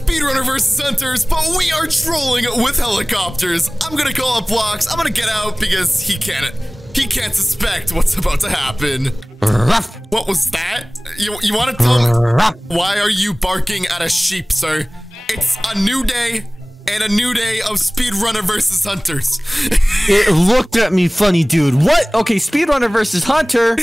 Speedrunner versus Hunters, but we are trolling with helicopters. I'm gonna call up Blocks. I'm gonna get out because he can't he can't suspect what's about to happen. Ruff, What was that? You you wanna tell me why are you barking at a sheep, sir? It's a new day and a new day of Speedrunner versus Hunters. It looked at me funny, dude. What? Okay, speedrunner versus hunter.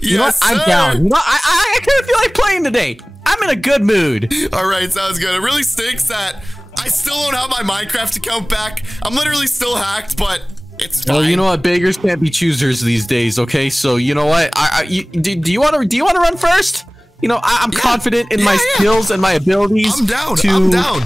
You know what? Yes, I'm sir. down. You know, I, I, I kind of feel like playing today. I'm in a good mood. All right, sounds good. It really stinks that I still don't have my Minecraft account back. I'm literally still hacked, but it's fine. Well, you know what? Beggars can't be choosers these days. Okay, so you know what? I, I you, do, do you want to do you want to run first? You know, I, I'm Yeah. confident in Yeah, my yeah. skills and my abilities. I'm down. To, I'm down.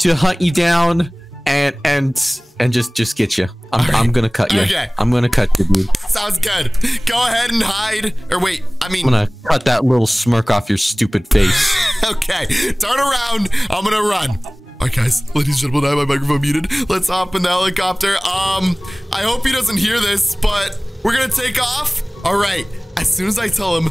to hunt you down and and and just just get you. I'm, right. I'm gonna cut you. Okay. I'm gonna cut you, dude. Sounds good. Go ahead and hide. Or wait, I mean, I'm gonna cut that little smirk off your stupid face. okay. Turn around. I'm gonna run. All right, guys. Ladies and gentlemen, I have my microphone muted. Let's hop in the helicopter. Um, I hope he doesn't hear this, but we're gonna take off. All right. As soon as I tell him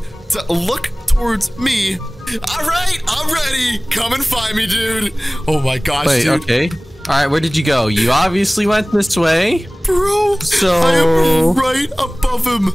to look towards me. All right, I'm ready. Come and find me, dude. Oh my gosh, Wait, dude. okay. All right, where did you go? You obviously went this way. Bro, So- I am right above him.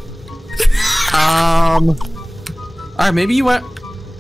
Um. All right, maybe you went.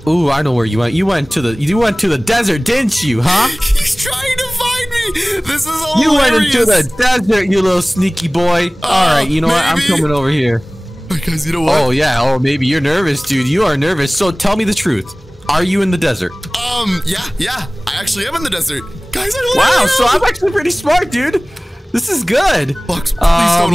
Ooh, I know where you went. You went to the you went to the desert, didn't you? Huh? He's trying to find me. This is hilarious. You went into the desert, you little sneaky boy. All right, you know what? I'm coming over here. Because you know what? Oh yeah. Oh, maybe you're nervous, dude. You are nervous. So tell me the truth. Are you in the desert? Um, yeah, yeah. I actually am in the desert. Guys, Wow. know. So I'm actually pretty smart, dude. This is good. Fox, please Um, don't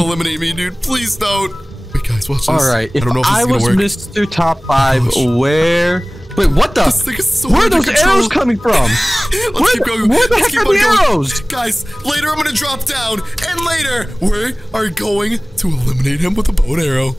eliminate me, dude. Please don't. Wait, guys, watch this. All right. I don't know if this I is was work. Mr. Top Five, gosh. where? Wait, what the? This thing is so Where are those control. arrows coming from? Let's Where keep the- going. where the Let's heck keep are on the going. arrows? Guys, later I'm gonna drop down, and later we are going to eliminate him with a bow and arrow.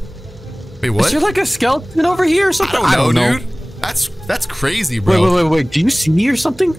Wait, what? Is there like a skeleton over here or something? I don't know, dude. That's that's crazy, Wait, bro. wait, wait, wait. Do you see me or something?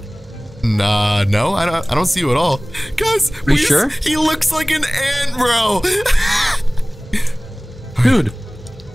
Nah, no, I don't. I don't see you at all, guys. Are you sure? He looks like an ant, bro. Dude,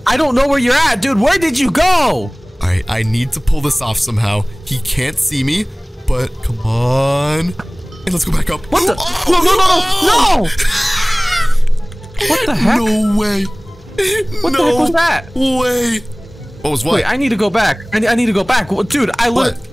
I don't know where you're at, dude. Where did you go? all right, I need to pull this off somehow. He can't see me, but come on. And let's go back up. What the? Oh, no, no, oh, no, no! What the heck? No way. What no the heck was that? Way. What was what? Wait, I need to go back. I need, I need to go back. Dude, I What?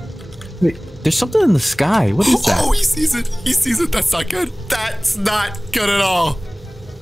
There's something in the sky. What is that? Oh, he sees it. He sees it. That's not good. That's not good at all.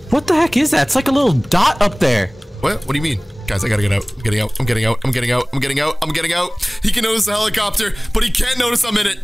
What the heck is that? It's like a little dot up there. What? What do you mean? Guys, I gotta get out. I'm getting out. I'm getting out. I'm getting out. I'm getting out. I'm getting out. He can notice the helicopter, but he can't notice I'm in it.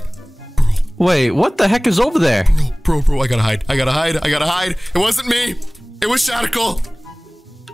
Bro. Wait, what the heck is over there? Bro, bro, bro, I gotta hide. I gotta hide. I gotta hide. It wasn't me. It was Shadical.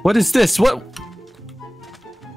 What is this? What?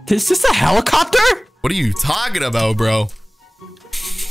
Is this a helicopter? What are you talking about, bro?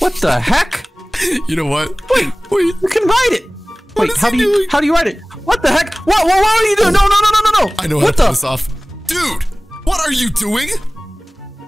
What the heck? You know what? Wait, Wait. you can ride it. Wait, how do you doing? how do you ride it? What the heck? What? What? What are you doing? No, no, no, no, no, no. I know how what to pull the? this off. Dude, what are you doing?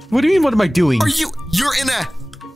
What do you mean? What am I doing? Are you, you're in a,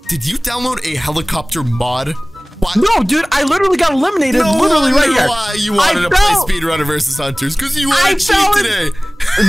did you download a helicopter mod? What? No, dude, I literally got eliminated. No literally right here. why you wanted I to fell. play Speedrunner versus Hunters, because you want to cheat today.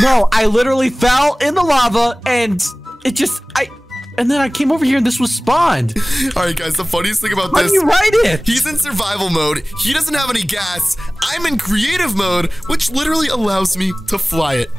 No, I literally fell in the lava and it just I and then I came over here and this was spawned. All right, guys, the funniest thing about How this. do you ride it? He's in survival mode. He doesn't have any gas. I'm in creative mode, which literally allows me to fly it.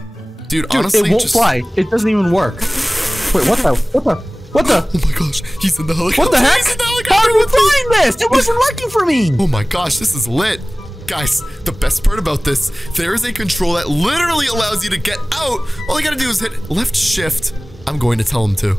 Dude, Dude, honestly, it won't just, fly. It doesn't even work. Wait, what the? What the? What the? Oh my gosh, he's in the helicopter. What the heck? He's in the How helicopter are you flying this? It wasn't working for me. Oh my gosh, this is lit. Guys, the best part about this, there is a control that literally allows you to get out. All you gotta do is hit left shift. I'm going to tell him to.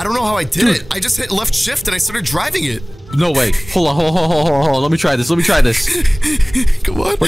I don't know how I did it. I just hit left shift and I started driving it. No way. Hold on. Hold, on, hold, hold, hold, hold. Let me try this. Let me try this. Come on.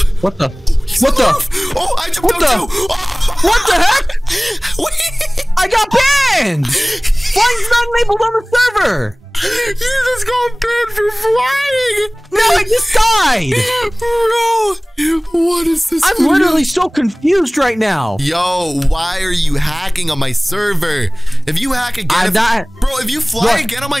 What the? He's What the? roof. Oh, I jumped What out the? Oh. What the heck? Wait. I got banned. Flying's not enabled on the server. You just got banned for flying! I just died. Bro, what is this? I'm video? literally so confused right now. Yo, why are you hacking on my server? If you hack again, I'm if- not- bro, if you fly Look. again on my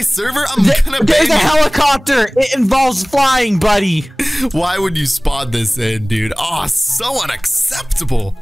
server, I'm Th- gonna There's a you. helicopter. It involves flying, buddy. Why would you spawn this in, dude? Oh, so unacceptable.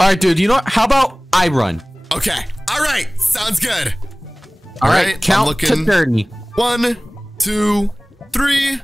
All right, dude. You know what? How about I run? Okay, all right, sounds good. All right, right, I'm count looking- to thirty. One, two, three,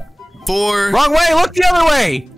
four, Wrong way. Look the other way.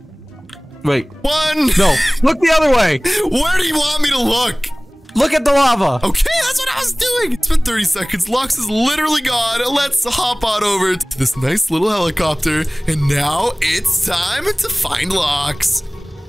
Wait. one. No. Look the other way. Where do you want me to look? Look at the lava. Okay, that's what I was doing. It's been 30 seconds. Lux is literally gone. Let's hop on over to this nice little helicopter. And now it's time to find Lux.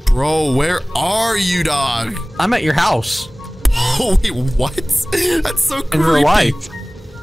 Bro, where are you, dog? I'm at your house Oh, wait, what? That's so creepy. in real life.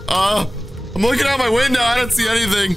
Uh, I'm looking out my window. I don't see anything.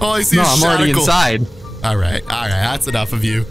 All I see No, is I'm already inside. All right, all right, that's enough of you.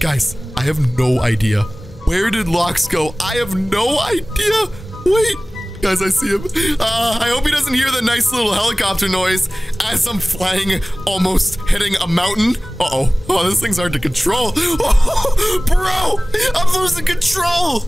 Guys, I have no idea. Where did Lux go? I have no idea. Wait, guys, I see him. Uh, I hope he doesn't hear the nice little helicopter noise as I'm flying, almost hitting a mountain. Uh-oh. Oh, this thing's hard to control. Oh, bro, I'm losing control.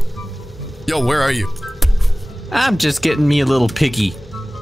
Yo, where are you? I'm just getting me a little piggy.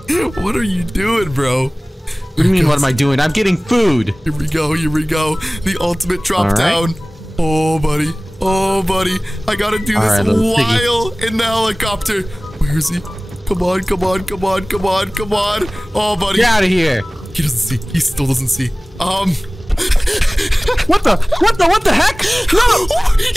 What are you doing, bro? What do you mean, what am I doing? I'm getting food. Here we go, here we go. The ultimate drop right. down. Oh, buddy. Oh, buddy. I gotta do All this right, while in the helicopter. Where is he? Come on, come on, come on, come on, come on. Oh, buddy. Get out of here. He doesn't see. He still doesn't see. Um. What the? What the? What the heck? No!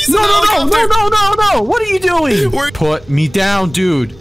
No, no, no, no, no, no, no! What are you doing? We're- Put me down, dude.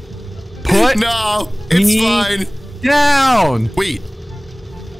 Put No, it's fine. down. Wait.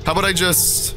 How about I just.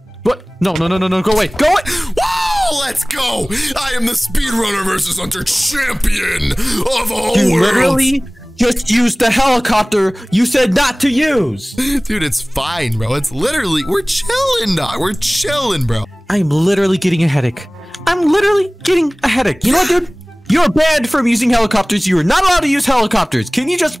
What? No, no, no, no, no. Go away. Go away. Whoa! Let's go! I am the speedrunner versus Hunter champion of the whole You world. literally just used the helicopter you said not to use. Dude, it's fine, bro. It's literally we're chilling, dog. We're chilling, bro. I'm literally getting a headache. I'm literally getting a headache. You know what, dude? You're banned from using helicopters. You are not allowed to use helicopters. Can you just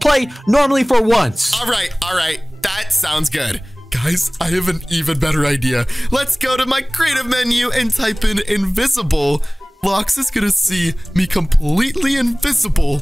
play normally for once? All right, all right. That sounds good. Guys, I have an even better idea. Let's go to my creative menu and type in invisible. Lox is gonna see me completely invisible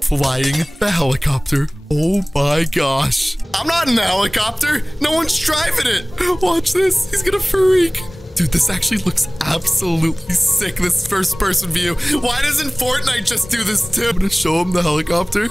flying the helicopter. Oh my gosh. I'm not in the helicopter. No one's driving it. Watch this. He's gonna freak. Dude, this actually looks absolutely sick, this first person view. Why doesn't Fortnite just do this too? I'm gonna show him the helicopter.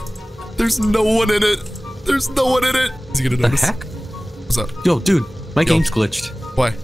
There's no one in it. There's no one in it. Is he gonna The heck? What's up? Yo, dude, my game's glitched. Why?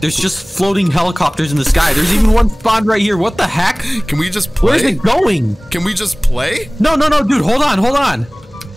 There's just floating helicopters in the sky. There's even one spawned right here. What the heck? Can we just play? Where's it going? Can we just play? No, no, no, dude, hold on, hold on.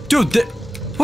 Dude,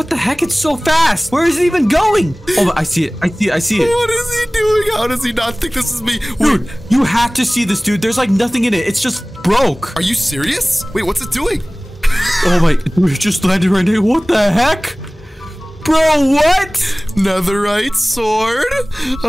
what the heck? It's so fast. Where is it even going? Oh, I see it. I see it. I see it. What is he doing? How does he not think this is me? Wait, Dude, you have to see this, dude. There's like nothing in it. It's just broke. are you serious? Wait, what's it doing? Oh my, we just landed right here. What the heck? Bro, what? Netherite sword. Dude,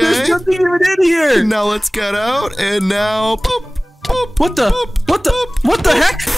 there's Okay. nothing even in here. Now let's get out. And now, boop, boop. What the? What the? What the heck?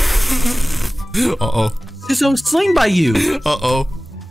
Uh oh. There's no sling by you. Uh oh.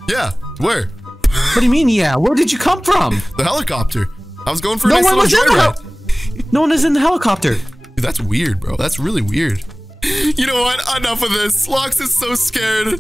Yeah. Where? What do you mean, yeah? Where did you come from? The helicopter. I was going for a No nice one little was in the joyride. No one is in the helicopter. Dude, that's weird, bro. That's really weird. You know what? Enough of this. Lox is so scared.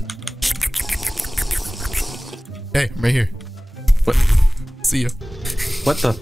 Hey, I'm right here. What? See you. What the?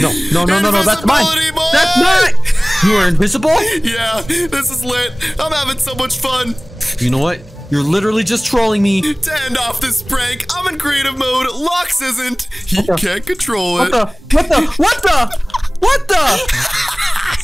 No, no, no, no, no. That's mine. Boy! That's mine. You are invisible. Yeah, this is lit. I'm having so much fun. You know what? You're literally just trolling me. To end off this prank, I'm in creative mode. Lux isn't. He the- can't control it. What the? What the? What the? What the?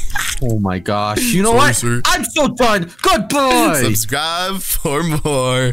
Oh my gosh. You know Sorry, what? sir. I'm so done. Goodbye. Subscribe for more.